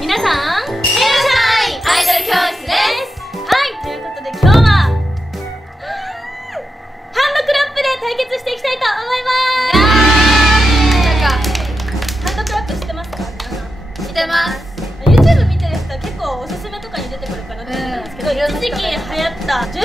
皆さんてます。YouTube 見てる人は結構おすすめとかに出てくるかなと思うんですけど、うん一時期流行った10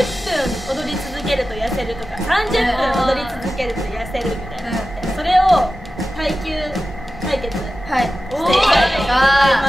分踊り続けると痩せるとか30分踊り続けると痩せるみたいなのって、それを耐久対決はい。をしていきたいと思いま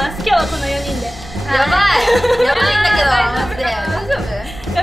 ます。今日はこの4人で。すやばい。やばいんだけど 大丈夫。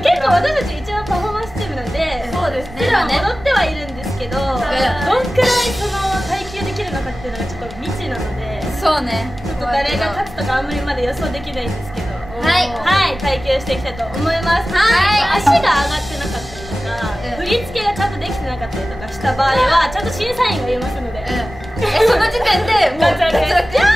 結構私たち一応パフォーマンスチームなんでそうですね。普段踊ってはいるんですけど、どんくらいその耐久できるのかっていうのがちょっと未知なのでそうね。ちょっと誰が勝つとかあんまりまだ予想できないんですけど。はい。はい耐久していきたいと思います。はい。足が上がってなかったりとか、うん。振り付けがちゃんとできてなかったりとかした場合はちゃんと審査員がいますので、うん。えその時点でもう脱落は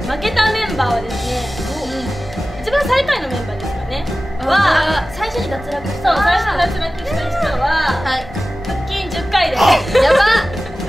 い負けたメンバーはですね一番最下位のメンバーですかね。はば最初に脱落しそう最初に脱落した人ははい。腹筋10回で。すやば。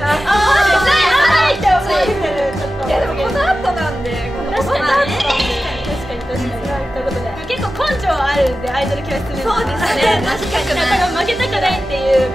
あーって思ってるちょっといやでもこの後なんでこの確かに確かに確かに。ということで結構根性あるんでアイドル教室メンバーそうですね。確かに。だから負けたくないっていう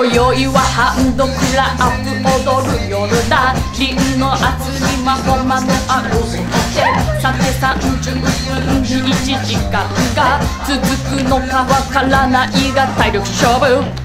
今宵はハンドクラップ踊る夜だ。銀の厚み魔法魔のあるってさて30分に1時間が続くのかわからないが体力勝負。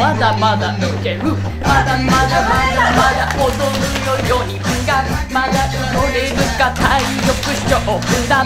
まだまだ抜けるまだまだまだまだ踊るよ4人がまだ踊れるか体力勝負だ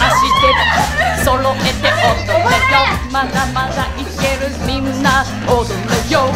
足で揃えて踊れよまだまだいけるみんな踊れよ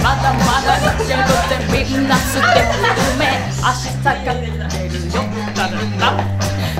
まだまだいけるぜみんなステップ目足下がってるよラララ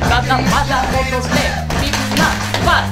まだまだ踊れみんなは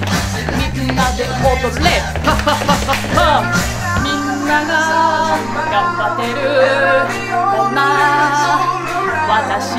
みんなで踊れハハハハハみんなが頑張ってるこんな私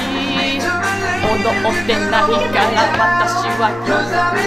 踊ってない。から私は夜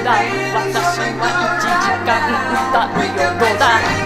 だ私は1時間歌う夜だ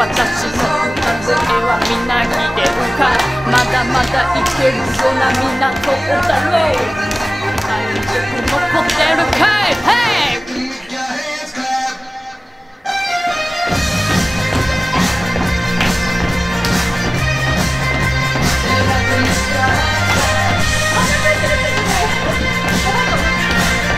私の歌声はみんな聞い。てるかまだまだい。けるようなみんなどうだろう体力残ってるかい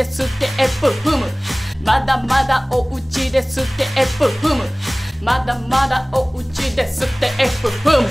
でステップ踏むまだまだおうちでステップ踏むまだまだおうちでステップ踏む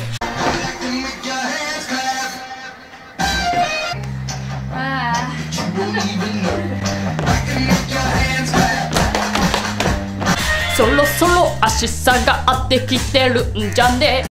あ そろそろ足下がってきてるんじゃね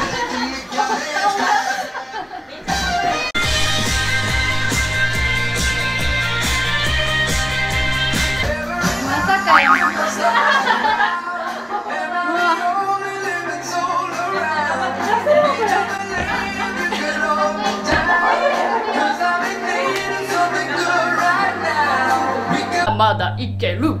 まだいける。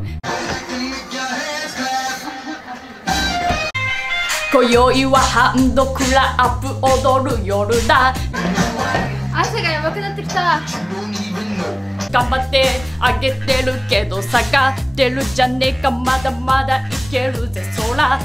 今宵はハンドクラップ踊る夜だ。汗がやばくなってきた。頑張ってあげてるけど下がってるじゃねえか。まだまだいけるぜ空ま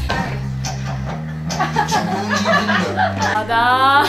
だ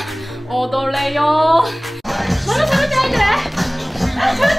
踊れよ。まだ喋ってないんじゃない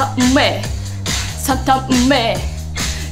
2タン目3ターン目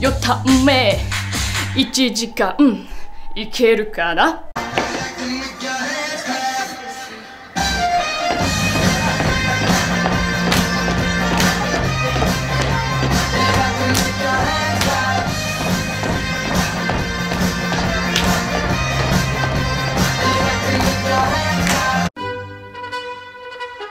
4ターン目1時間いけるかな？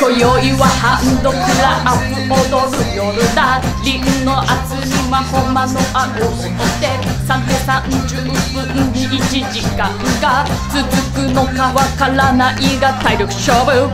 今宵はハンドクラップ踊る夜だ凛の厚に魔法魔の顎を取って3手30分に1時間が続くのかわからないが体力勝負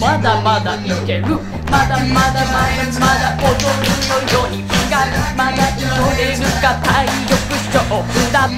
まだまだいけるまだまだまだまだ踊るのよ4人がまだ祈れるか体力勝負だ。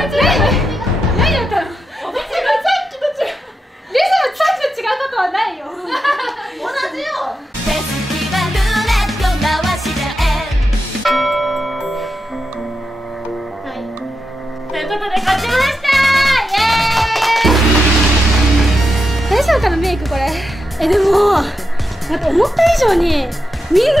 か思った以上にみんな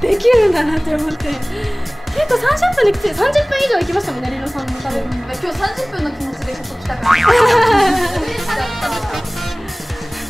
できるんだなって思って。結構30分で来て30分以上行きましたもんねリロさんも多分今日30分の気持ちでここ来たから。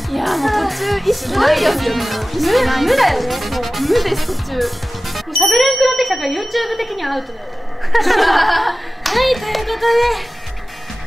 いやもう途中意識ないですよね。無無だよねもう。無です途中。もう喋れんくなってきたから YouTube 的にはアウトだよ。はいということで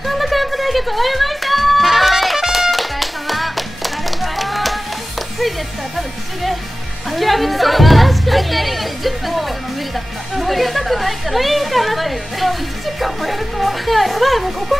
ハンドクラップ対決終わりましたクイズやってたら多分途中で諦めてたそう確かに絶対に10分とかでも無理だったもうやりたくないからいいかなって。1時間もやるとややばいもう心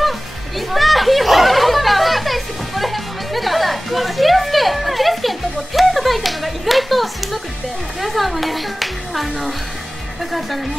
痛いよここめっちゃ痛いしここら辺もめっちゃ痛いこうキレス腱アキレス腱とこう手叩いたのが意外としんどくって。皆さんもねあのよかったらね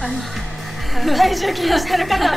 あのあの体重気にして。る方は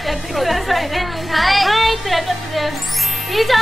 やって。くださいねはいはいということで以上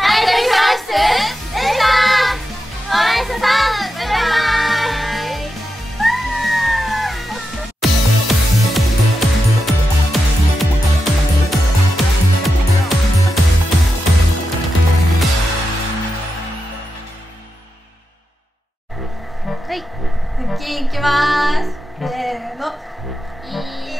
アイドル教室でした。お会いしましょうバイバイ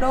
六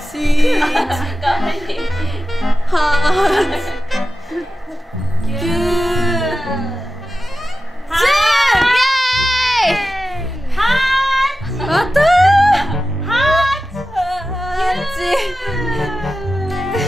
七八九十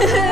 た